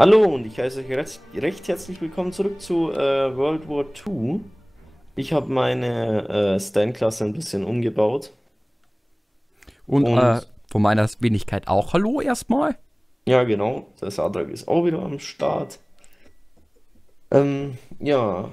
Hallo und ich heiße euch recht, recht herzlich willkommen zurück zu äh, World War II. Ich habe meine äh, Stan-Klasse ein bisschen umgebaut. Und, und äh, von meiner Wenigkeit auch Hallo erstmal. Ja, genau. Der Sadrak ist auch wieder am Start. Ähm, ja.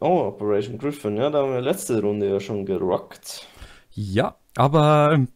Oh, Operation Griffin, ja, da haben wir letzte Runde ja schon gerockt. Ja, aber ähm,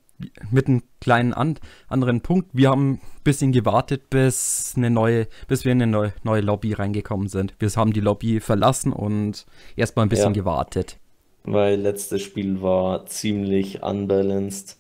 mit einem kleinen an anderen Punkt. Wir haben ein bisschen gewartet, bis eine neue, bis wir in eine neue, neue Lobby reingekommen sind. Wir haben die Lobby verlassen und erstmal ein bisschen ja, gewartet. Weil letztes Spiel war ziemlich unbalanced.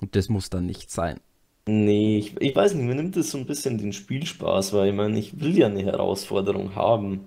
Und das muss dann nicht sein. Nee, ich, ich weiß nicht, mir nimmt das so ein bisschen den Spielspaß, weil ich meine, ich will ja eine Herausforderung haben.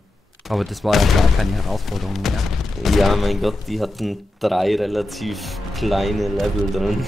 Aber das war ja gar keine Herausforderung mehr. Ja, mein Gott, die hatten drei relativ kleine Level drin.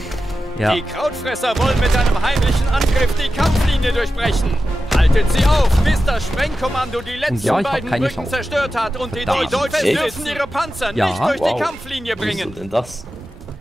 Ja. Die Krautfresser wollen mit einem heimlichen Angriff die Kampflinie durchbrechen. Haltet sie auf, bis das Sprengkommando die letzten ja, beiden Brücken Chance. zerstört hat und die, Deutschen dürfen ihre Panzer ja. nicht durch wow. die Kampflinie bringen. denn das?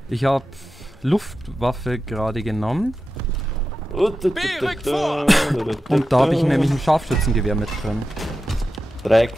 Ich habe Luftwaffe gerade genommen. B, rückt vor! Und da habe ich nämlich ein Scharfschützengewehr mit drin. Dreck.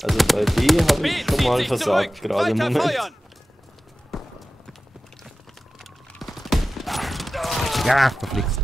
Also bei B habe ich schon mal versagt gerade im Moment. Feuern. Ja, verflixt.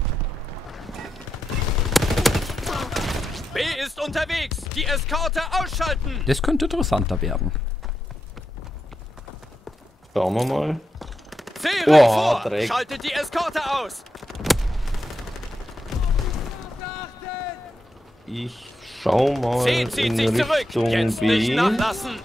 B ist unterwegs. Die Eskorte ausschalten. Das könnte interessanter werden. Schauen wir mal. C oh, vor. Dreck. Schaltet die Eskorte aus. Ich schau mal C zieht in sich Richtung zurück. Jetzt B. nicht nachlassen.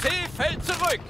C fällt zurück.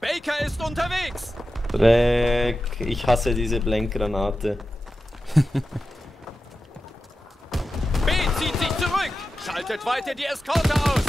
Baker ist unterwegs. Dreck. Ich hasse diese Blankgranate. B zieht sich zurück. Schaltet weiter die Eskorte aus.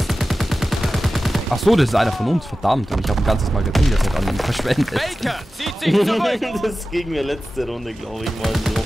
Ach so, das ist einer von uns, verdammt. Und ich habe ein ganzes Magazin jetzt an ihm verschwendet. Baker zieht sich zurück. das ging mir letzte Runde, glaube ich, mal so.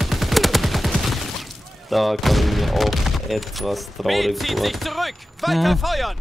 Da kann ich mir auch etwas traurig B zieht vor. sich zurück. Weiter hm. feuern.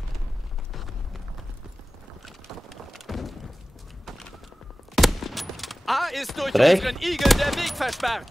A ist durch Dreck. unseren Igel der Weg versperrt.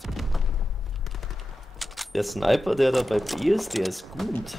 Der Sniper, der da bei B ist, der ist gut.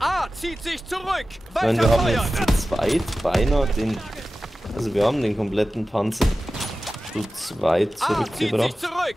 A zieht sich zurück. Weiter meine, wir haben jetzt zu zweit beinahe den... Also wir haben den kompletten Panzer zu zweit zurückgebracht. A zieht sich zurück.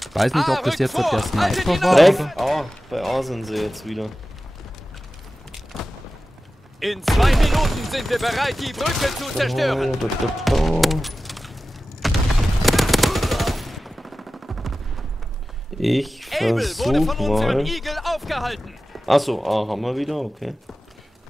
Ich weiß nicht, ob das jetzt vor. der Sniper war. Dreck. Ah, bei A sind sie jetzt wieder. In zwei Minuten sind wir bereit, die Brücke zu zerstören. Ich versuch mal. Achso, A haben wir wieder, okay.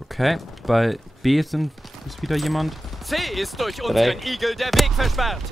Okay, bei B sind, ist wieder jemand. C ist durch unseren. Igel der Weg versperrt.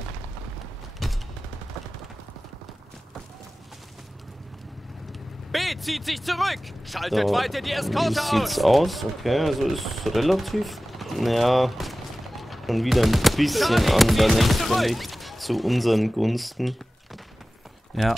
B zieht sich zurück. Schaltet so, weiter die Eskorte aus. Wie sieht's aus? Okay, also ist relativ, naja, schon wieder ein bisschen ich, zu unseren Gunsten. Ja.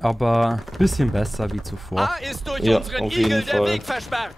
Aber ein bisschen besser wie zuvor. A ist durch ja, unseren Igel der Fall. Weg versperrt.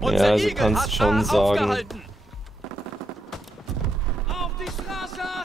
ja, also kannst schon sagen,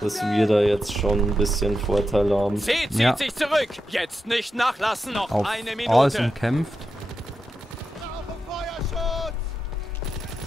dass wir da jetzt schon ein bisschen Vorteil haben. C zieht ja. sich zurück. Jetzt nicht nachlassen. Noch Auf eine Minute. A ist umkämpft.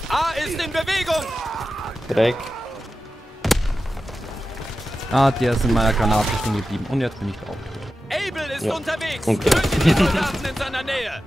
A ist in Bewegung. Dreck. Ah, der ist in meiner Granate stehen geblieben. Und jetzt bin ich drauf. Abel ist ja. unterwegs. Okay. die Soldaten in seiner Nähe.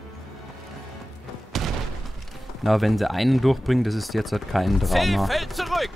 Na, wenn sie einen durchbringen, das ist jetzt halt kein Drama. C fällt zurück.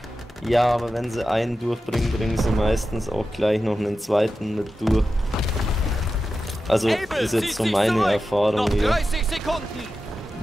Ja, aber wenn sie einen durchbringen, bringen sie meistens auch gleich noch einen zweiten mit durch. Also Abel ist jetzt so meine zurück. Erfahrung hier.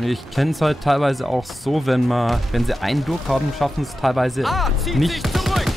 Ich kenne es halt teilweise auch so, wenn man, wenn sie einen durch haben, schaffen es teilweise ah, nicht,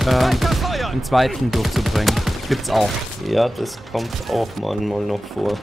äh, einen zweiten durchzubringen. Gibt's auch. Ja, das kommt auch manchmal noch vor.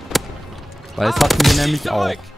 Weil es hatten wir nämlich zurück. auch.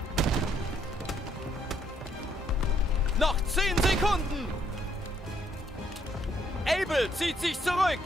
Noch 10 Sekunden. Able zieht sich zurück.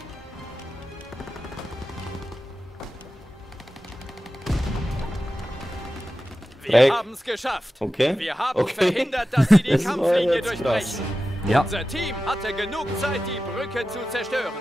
Wir haben es geschafft. Okay. Wir haben okay. verhindert, dass sie die Das Kampflinie durchbrechen. Ja. Unser Team hatte genug Zeit, die Brücke zu zerstören.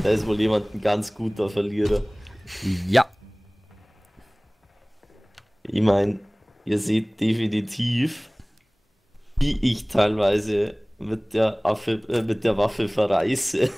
Da ist wohl jemand ein ganz guter Verlierer. Ja. Ich meine, ihr seht definitiv, wie ich teilweise mit der, Affe, äh, mit der Waffe verreiße.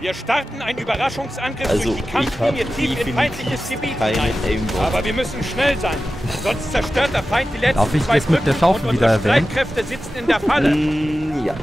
Wir starten einen Überraschungsangriff Also, durch die Kampflinie tief in feindliches Gebiet hinein. Aber wir müssen schnell sein, sonst zerstört der Feind die letzten Darf ich zwei das mit der Schaufel und wieder unsere erwähnen? Streitkräfte sitzen in der Falle. Mm, ja.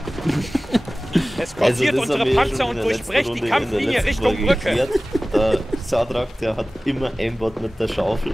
Eskortiert das unsere haben wir Panzer und durchbrecht Runde die Kampflinie Richtung Brücke. geklärt. Der Sadrak, der hat immer Aimbot mit der Schaufel.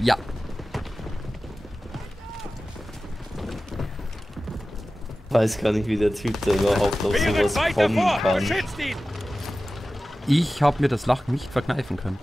Ja. Weiß gar nicht, wie der Typ da überhaupt auf sowas kommen vor, kann. Ich habe mir das Lachen nicht verkneifen können.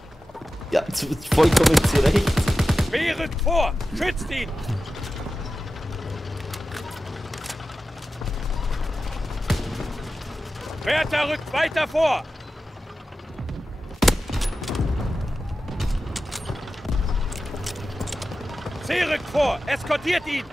Ja, zu, vollkommen zu Recht. Während vor, schützt ihn! Bertha rückt weiter vor! C rückt vor, eskortiert ihn!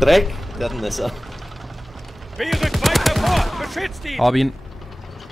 Dreck, der hat ein Messer. B rückt weiter vor, beschützt ihn! Hab ihn.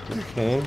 Okay.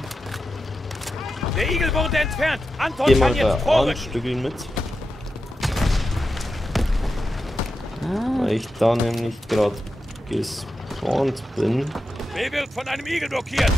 Der Igel wurde entfernt, Anton Geh kann jetzt vorrücken! Stückchen mit. Weil ich da nämlich gerade gespawnt bin. B wird von einem Igel blockiert!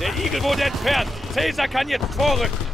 Der Igel wurde entfernt, Caesar kann jetzt vorrücken!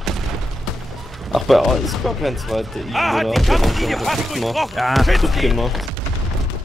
Ach, bei A ist gar kein zweiter Igel. A hat die Kampflinie fast durchbrochen! Ja, Gut gemacht.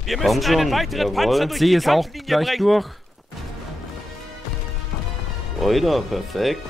Wir Komm müssen einen schon, weiteren jawohl. Panzer durch C die ist auch gleich bringen. durch. Oida, perfekt.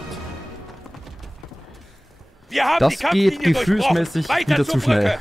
Wir haben Das die Kampflinie geht gefühlsmäßig. Weiter wieder zu schnell. Brücke.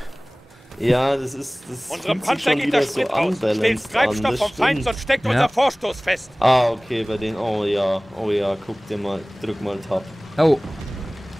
Ja, das ist. Das sich Panzer geht der Sprit so aus. An, Treibstoff das vom Feind, sonst steckt Ja. unser Vorstoß fest. Ah, okay, bei den. Oh ja, oh ja, guck dir mal, drück mal Tab. Oh,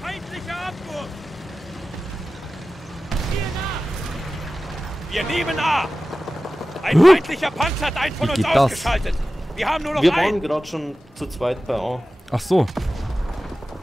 Feindlicher Abwurf. Wir nehmen A. Ein Huh? feindlicher Panzer hat einen von Wie uns geht das? ausgeschaltet. Wir haben nur noch Wir waren einen. gerade schon zu zweit bei A. ach so.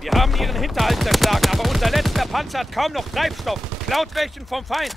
Wir haben ihren Hinterhalt zerschlagen, aber unser letzter Panzer hat kaum noch Treibstoff. Klaut welchen vom Feind.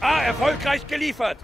A erfolgreich geliefert.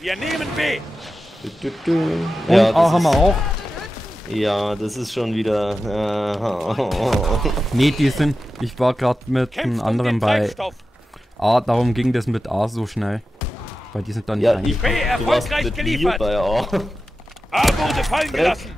Wir nehmen B. Du, du, du. Und Ja, A das haben wir ist, auch. ja, das ist schon wieder. Äh, Nee, die sind. Ich war gerade mit einem anderen bei. A, darum ging das mit A so schnell. Weil die sind dann nicht ja, du warst erfolgreich mit mir geliefert. bei A. A wurde fallen Dreck. gelassen.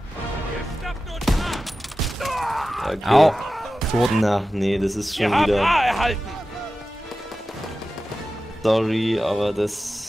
Wir. Okay. Au. Tot. Na, nee, das ist Wir schon haben wieder. A erhalten. Sorry, aber das.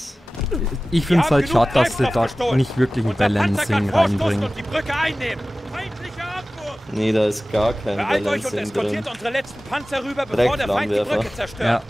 Ich finde es halt schade, dass sie da nicht wirklich ein Balancing reinbringen. und die Brücke einnehmen. Feindlicher Abwurf. Nee, da ist gar kein Beeilt euch und Balancing eskortiert drin. unsere letzten Panzer rüber, bevor der Feind die. Brücke zerstört. Ja,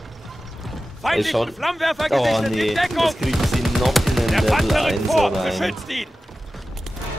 Feindlichen Flammenwerfer Oh nee, in Deckung. jetzt kriegen sie noch einen Der Level Panzer 1 rückt vor. rein. Beschützt ihn.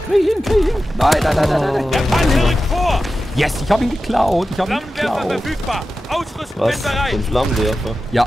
krieg ihn, krieg ihn. Nein, nein, nein, nein, nein. Der Panzer rückt vor. Yes, ich habe ihn geklaut. Ich habe ihn Flammenwerfer geklaut. verfügbar. Ausrüsten Was? bin bereit. Den Flammenwerfer. Ja,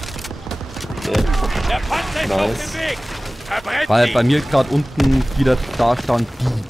Der Panzer ist Nice. auf dem Weg. Verbrennt weil bei mir gerade unten wieder da stand Dieb.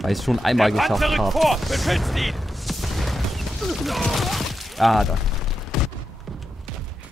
Weil ich es schon einmal Der geschafft habe. Ah, da.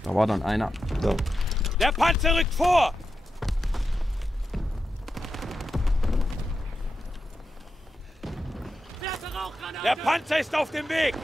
Da war dann einer. Ja. Der Panzer rückt vor. Der Panzer ist auf dem Weg.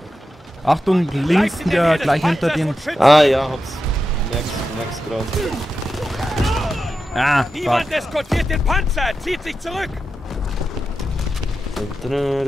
Achtung, links der gleich hinter dem. Ah ja, hab's. Merk's, merk's grad. Ah, Niemand fuck. eskortiert den Panzer. Er zieht sich zurück. Nur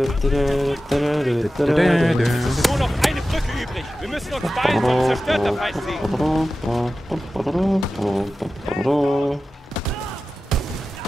noch eine Brücke übrig. Wir müssen uns beeilen, sonst zerstört der Feind sie.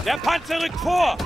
Der Panzer rückt vor.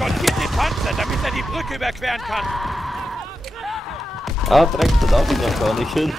Eskortiert den Panzer, damit er die Brücke überqueren kann. Ah, Dreck, da darf ich noch gar nicht hin.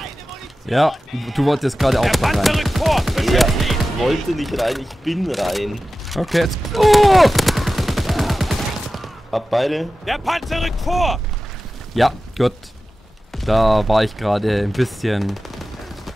Ja, du wolltest gerade auch rein. Vor, ja, ich wollte nicht rein, ich bin rein. Okay, jetzt. Oh! Hab beide. Der Panzer rückt vor! Ja, gut. Da war ich gerade ein bisschen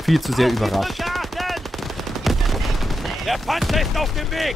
viel zu sehr überrascht. Der Panzer ist auf dem Weg!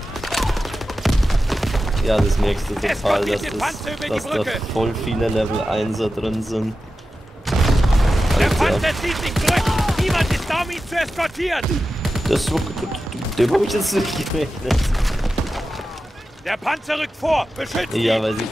Ja, das merkst du total, dass, das, dass da voll viele Level 1er drin sind. Der Panzer zieht sich zurück! Niemand ist da, um ihn zu eskortieren! Das ist dem habe ich jetzt nicht gerechnet. Der Panzer rückt vor! Beschützt ihn! Ja, weil sie,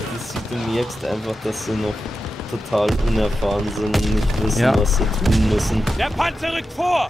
du merkst einfach, dass sie noch total unerfahren sind und nicht wissen, ja. was sie tun müssen. Der Panzer rückt vor!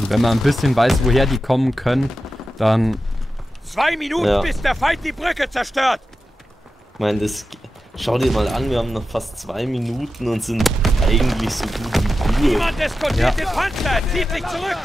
Und wenn man ein bisschen weiß, woher die kommen können, dann... Zwei Minuten, ja. bis der Feind die Brücke zerstört! Ich meine, das... Schau dir mal an, wir haben noch fast zwei Minuten und sind eigentlich so gut wie cool. Niemand eskortiert ja. den Panzer, er zieht sich zurück!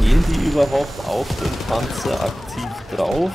Gehen die überhaupt auf den Panzer aktiv drauf?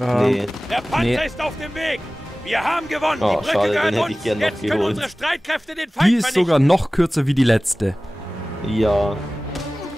Ähm, nee. Der Panzer nee. ist auf dem Weg! Wir haben gewonnen! Oh, die Brücke schade, gehört uns! Jetzt können geholt. unsere Streitkräfte den Feind Die ist sogar noch kürzer wie die letzte. Ja.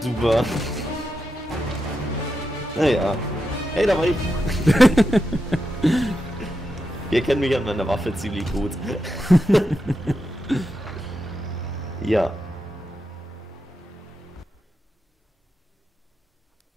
Super. Naja. Hey, da war ich. Ihr kennt mich an meiner Waffe ziemlich gut. ja.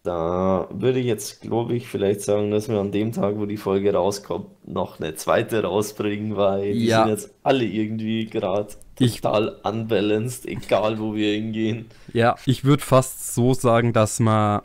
Da würde ich jetzt, glaube ich, vielleicht sagen, dass wir an dem Tag, wo die Folge rauskommt, noch eine zweite rausbringen, weil die ja. sind jetzt alle irgendwie gerade total ich, unbalanced, egal wo wir hingehen. Ja, ich würde fast so sagen, dass man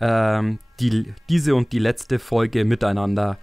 ähm, die, diese und die letzte Folge miteinander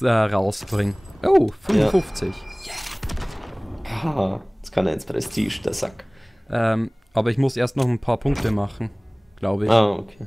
äh, rausbringen. Oh, 55. Ja. Yeah. Haha, jetzt kann er ins Prestige, der Sack. Ähm, aber ich muss erst noch ein paar Punkte machen, glaube ich. Ah, okay.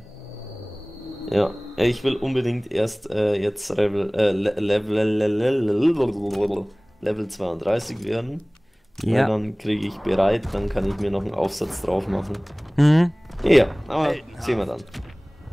Ja, ich will unbedingt erst äh, jetzt Level, äh, Level, Level, Level 32 werden. Ja. dann kriege ich bereit, dann kann ich mir noch einen Aufsatz drauf machen. Mhm. Ja, aber sehen wir dann.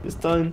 Bis dahin.